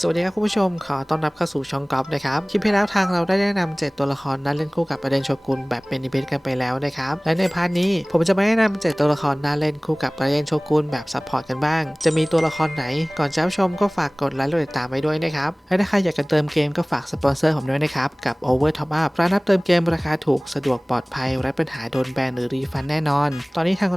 สวัสดีครับคุณผู้ชมขอต้อนรับเข้าสู่ช่องกอล์ฟนะครับคลิปที่แล้วทางเราได้แนะนำ7ตัวละครน่าเล่นคู่กับประเด็นโชกุนแบบเป็นนิเบตกันไปแล้วนะครับและในพาร์ทนี้ผมจะมาแนะนำ7ตัวละครน่าเล่นคู่กับประเด็นโชกุนแบบซัพพอร์ตกันบ้าง จะมีตัวละครไหนก่อนจะรับชมก็ฝากกดไลค์และติดตามไว้ด้วยนะครับและถ้าใครอยากจะเติมเกมก็ฝากสปอนเซอร์ผมด้วยนะครับกับ Over Top Up ร้านรับเติมเกมราคาถูกสะดวกปลอดภัยไร้ปัญหาโดนแบนหรือรีฟันแน่นอน ตอนนี้ทาง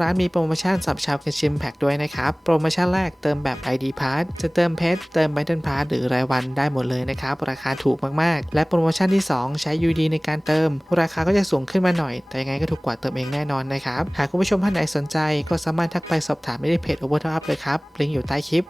ร้านมีโปรโมชั่นสับชาวกันชิมแพ็กด้วยนะครับโปรโมชั่นแรกเติมแบบ ID Pass จะเติมเพชรเติม Battle Pass หรือรายวันได้หมดเลยนะครับ ราคาถูกมากๆ และโปรโมชั่นที่ 2 ใช้ UD ในการเติม ราคาก็จะสูงขึ้นมาหน่อย แต่ยังไงก็ถูกกว่าเติมเองแน่นอนนะครับ หากคุณผู้ชมท่านไหนสนใจ ก็สามารถทักไปสอบถามได้ที่เพจ Over Top Up เลยครับลิงก์อยู่ใต้คลิป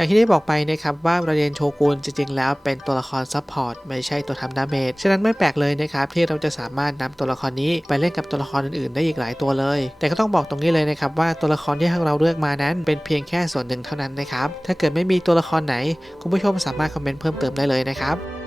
อย่างที่ได้บอกไปนะครับว่าประเด็นโชกุนจริงๆ แล้วเป็นตัวละครซัพพอร์ตไม่ใช่ตัวทำดาเมจ ฉะนั้นไม่แปลกเลยนะครับที่เราจะสามารถนำตัวละครนี้ไปเล่นกับตัวละครอื่นๆ ได้อีกหลายตัวเลย แต่ก็ต้องบอกตรงนี้เลยนะครับว่าตัวละครที่ทางเราเลือกมานั้น เป็นเพียงแค่ส่วนหนึ่งเท่านั้นนะครับ ถ้าเกิดไม่มีตัวละครไหน คุณผู้ชมสามารถคอมเมนต์เพิ่มเติมได้เลยนะครับ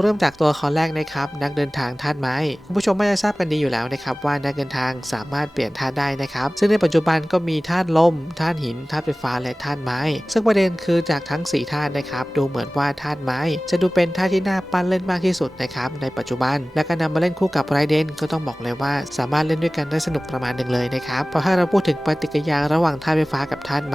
เริ่มจากตัวละครแรกนะครับนักเดินทางธาตุไม้คุณผู้ชมไม่ได้ทราบกันดีอยู่แล้วนะครับว่านักเดินทางสามารถเปลี่ยนธาตุได้นะครับ ซึ่งในปัจจุบันก็มีธาตุลมธาตุหินธาตุไฟฟ้าและธาตุไม้ ซึ่งประเด็นคือจากทั้ง4ธาตุนะครับดูเหมือนว่าธาตุไม้ จะดูเป็นธาตุที่น่าปั้นเล่นมากที่สุดนะครับในปัจจุบัน และการนำมาเล่นคู่กับไรเดนก็ต้องบอกเลยว่าสามารถเล่นด้วยกันได้สนุกประมาณหนึ่งเลยนะครับเพราะถ้าเราพูดถึงปฏิกิริยาระหว่างธาตุไฟฟ้ากับธาตุไ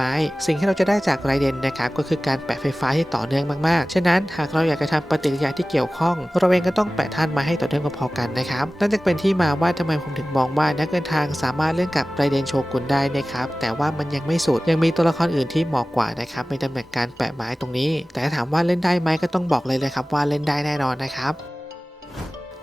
ม้ สิ่งที่เราจะได้จากไรเดนนะครับก็คือการแปะไฟฟ้าที่ต่อเนื่องมากๆ ฉะนั้นหากเราอยากจะทำปฏิกิริยาที่เกี่ยวข้อง เราเองก็ต้องแปะท่านมาให้ต่อเนื่องพอๆกันนะครับนั่นจะเป็นที่มาว่าทำไมผมถึงมองว่านักเดินทางสามารถเล่นกับไรเดนโชกุนได้นะครับแต่ว่ามันยังไม่สุดยังมีตัวละครอื่นที่เหมาะกว่านะครับในตำแหน่งการแปะไม้ตรงนี้ แต่ถามว่าเล่นได้ไหมก็ต้องบอกเลยเลยครับว่าเล่นได้แน่นอนนะครับ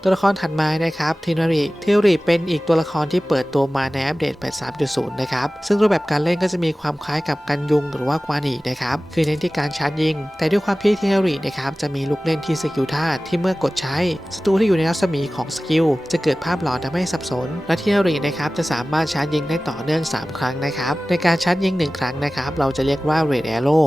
ตัวละครถัดมานะครับทินาริทินาริเป็นอีกตัวละครที่เปิดตัวมาในอัปเดต 83.0 นะครับ ซึ่งรูปแบบการเล่นก็จะมีความคล้ายกับกันยุงหรือว่ากวานีนะครับ คือเน้นที่การชาร์จยิง แต่ด้วยความที่ทินารินะครับจะมีลูกเล่นที่สกิลธาตุที่เมื่อกดใช้ศัตรูที่อยู่ในรัศมีของสกิลจะเกิดภาพหลอนทำให้สับสน และทินารินะครับจะสามารถชาร์จยิงได้ต่อเนื่อง 3 ครั้งนะครับ ในการชาร์จยิง 1 ครั้งนะครับเราจะเรียกว่า Red Arrow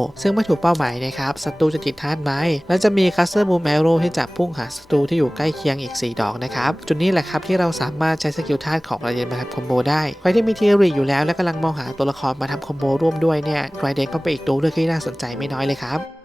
ซึ่งเมื่อถูกเป้าหมายนะครับศัตรูจะติดธาตุไม้และจะมีคัสเตอร์บูมแอโร่ที่จะพุ่งหาศัตรูที่อยู่ใกล้เคียงอีก4 ดอกนะครับ จุดนี้แหละครับที่เราสามารถใช้สกิลธาตุของไรเดนมาทำคอมโบได้ ใครที่มีทีรีอยู่แล้วและกำลังมองหาตัวละครมาทำคอมโบร่วมด้วยเนี่ยไรเดนก็เป็นอีกตัวเลือกที่น่าสนใจไม่น้อยเลยครับ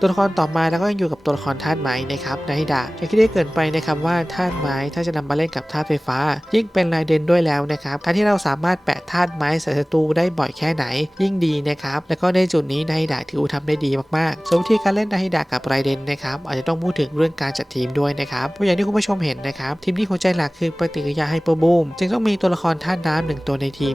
ตัวละครต่อมาแล้วก็ยังอยู่กับตัวละครธาตุไม้นะครับไนดะอย่างที่ได้เกินไปนะครับว่าธาตุไม้ถ้าจะนำมาเล่นกับธาตุไฟฟ้า ยิ่งเป็นไรเดนด้วยแล้วนะครับการที่เราสามารถแปะธาตุไม้ใส่ศัตรูได้บ่อยแค่ไหน ยิ่งดีนะครับแล้วก็ในจุดนี้ไนดะถือว่าทำได้ดีมากๆส่วนวิธีการเล่นไนดะกับไรเดนนะครับอาจจะต้องพูดถึงเรื่องการจัดทีมด้วยนะครับเพราะอย่างที่คุณผู้ชมเห็นนะครับทีมที่หัวใจหลักคือปฏิกิริยาไฮเปอร์บูมจึงต้องมีตัวละครธาตุน้ำหนึ่งตัวในทีม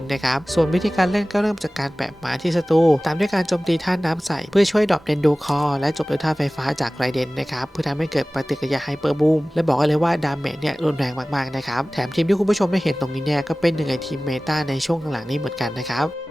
นะครับส่วนวิธีการเล่นก็เริ่มจากการแปะไม้ที่ศัตรูตามด้วยการโจมตีธาตุน้ำใส่เพื่อช่วยดรอปเดนดูคอและจบด้วยธาไฟฟ้าจากไรเดนนะครับเพื่อทำให้เกิดปฏิกิริยาไฮเปอร์บูมและบอกเลยว่าดาเมจเนี่ยรุนแรงมากๆนะครับแถมทีมที่คุณผู้ชมได้เห็นตรงนี้เนี่ยก็เป็นหนึ่งในทีมเมตาในช่วงหลังนี้เหมือนกันนะครับ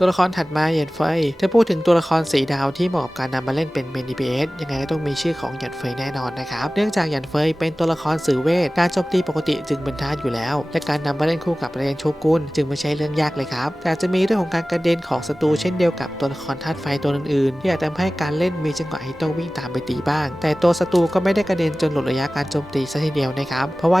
ตัวละครถัดมาหยียนเฟยถ้าพูดถึงตัวละครสีดาวที่เหมาะกับการนำมาเล่นเป็นเมน DPS ยังไงก็ต้องมีชื่อของหยันเฟยแน่นอนนะครับ เนื่องจากหยันเฟยเป็นตัวละครสื่อเวท การโจมตีปกติจึงเป็นท่าตุอยู่แล้ว และการนำมาเล่นคู่กับเรนโชกุนจึงไม่ใช่เรื่องยากเลยครับ แต่จะมีเรื่องของการกระเด็นของศัตรูเช่นเดียวกับตัวละครธาตุไฟตัวอื่นๆที่อาจทำให้การเล่นมีจังหวะให้ต้องวิ่งตามไปตีบ้าง แต่ตัวศัตรูก็ไม่ได้กระเด็นจนหลุดระยะการโจมตีซะทีเดียวนะครับ เพราะว่า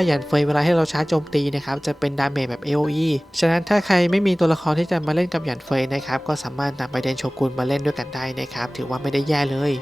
หยันเฟยเวลาให้เราชาร์จโจมตีนะครับจะเป็นดาเมจแบบ AOE ฉะนั้นถ้าใครไม่มีตัวละครที่จะมาเล่นกับหยันเฟยนะครับ ก็สามารถนำไปเดนโชกุนมาเล่นด้วยกันได้นะครับ ถือว่าไม่ได้แย่เลย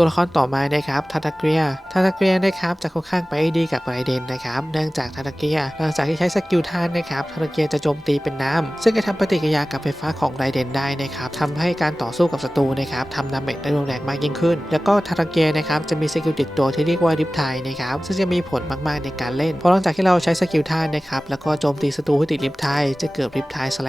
ตัวละครต่อมานะครับทาตาเกียทาตาเกียนะครับจะค่อนข้างไปดีกับไรเดนนะครับเนื่องจากทาตาเกียหลังจากที่ใช้สกิลท่านนะครับทาตาเกียจะโจมตีเป็นน้ำซึ่งจะทำปฏิกิริยากับไฟฟ้าของไรเดนได้นะครับทำให้การต่อสู้กับศัตรูนะครับทำดาเมจได้รุนแรงมากยิ่งขึ้น แล้วก็ทาตาเกียนะครับจะมีสกิลติดตัวที่เรียกว่าริปไทนะครับซึ่งจะมีผลมากๆในการเล่นเพราะหลังจากที่เราใช้สกิลท่านนะครับแล้วก็โจมตีศัตรูที่ติดริปไทจะเกิดริปไทสแล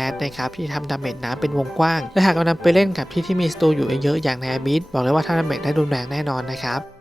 ชนะครับที่ทำดาเมจน้ำเป็นวงกว้างและหากเรานำไปเล่นกับที่ที่มีศัตรูอยู่เยอะๆอย่างในอาบิสบอกเลยว่าทำดาเมจได้รุนแรงแน่นอนนะครับ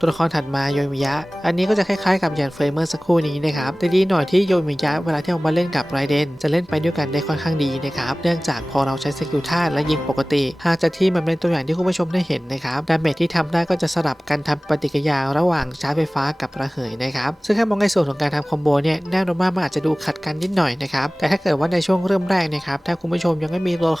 ตัวละครถัดมาโยมิยะ อันนี้ก็จะคล้ายๆกับยันเฟรเมอร์สักครู่นี้นะครับแต่ดีหน่อยที่โยมิยะเวลาที่เรามาเล่นกับไรเดนจะเล่นไปด้วยกันได้ค่อนข้างดีนะครับเนื่องจากพอเราใช้สกิลท่าและยิงปกติหากจากที่มันเป็นตัวอย่างที่คุณผู้ชมได้เห็นนะครับดาเมจที่ทำได้ก็จะสลับกันทำปฏิกิริยาระหว่างชาร์จไฟฟ้ากับระเหยนะครับซึ่งถ้ามองในส่วนของการทำคอมโบเนี่ยแน่นอนว่ามันอาจจะดูขัดกันนิดหน่อยนะครับแต่ถ้าเกิดว่าในช่วงเริ่มแรกนะครับถ้าคุณผู้ชมยังไม่มีตัวละ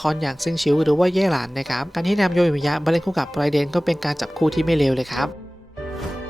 ครอย่างซิงชิวหรือว่าเย่หลานนะครับการที่นำโยมิยะมาเล่นคู่กับไรเดนก็เป็นการจับคู่ที่ไม่เลวเลยครับ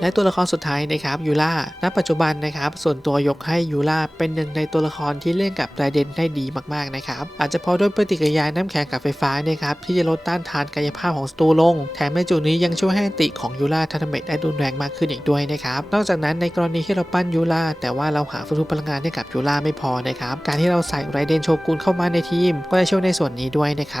และตัวละครสุดท้ายนะครับยูล่าณปัจจุบันนะครับส่วนตัวยกให้ยูล่าเป็นหนึ่งในตัวละครที่เล่นกับไรเดนได้ดีมากๆนะครับอาจจะเพราะด้วยปฏิกิริยาน้ำแข็งกับไฟฟ้านะครับที่จะลดต้านทานกายภาพของศัตรูลง แถมในจุดนี้ยังช่วยให้ติของยูล่าทันเมตได้รุนแรงมากขึ้นอีกด้วยนะครับนอกจากนั้นในกรณีที่เราปั้นยูล่าแต่ว่าเราหาฟื้นฟูพลังงานให้กับยูล่าไม่พอนะครับการที่เราใส่ไรเดนโชกุนเข้ามาในทีม ก็จะช่วยในส่วนนี้ด้วยนะครั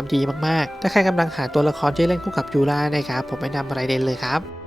บดีมากๆ ถ้าใครกำลังหาตัวละครที่เล่นคู่กับยูล่านะครับผมแนะนำไรเดนเลยครับ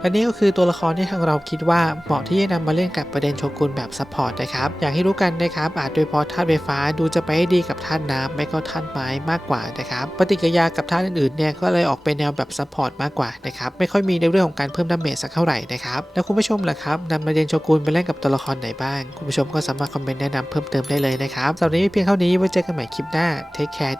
และนี่ก็คือตัวละครที่ทางเราคิดว่าเหมาะที่จะนำมาเล่นกับประเด็นโชกุนแบบซัพพอร์ตนะครับอย่างที่รู้กันนะครับอาจโดยเฉพาะธาตุไฟฟ้าดูจะไปให้ดีกับธาตุน้ำไม่ก็ธาตุไม้มากกว่านะครับปฏิกิริยากับธาตุอื่นๆเนี่ยก็เลยออกเป็นแนวแบบซัพพอร์ตมากกว่านะครับไม่ค่อยมีในเรื่องของการเพิ่มดาเมจสักเท่าไหร่นะครับแล้วคุณผู้ชมล่ะครับนำประเด็นโชกุนไปเล่นกับตัวละครไหนบ้าง คุณผู้ชมก็สามารถคอมเมนต์แนะนำเพิ่มเติมได้เลยนะครับสำหรับนนี้เพียงเท่านี้ไว้เจอกันใหม่คลิปหน้าเทคแคร์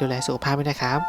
ดูแลสุขภาพด้วยนะครับ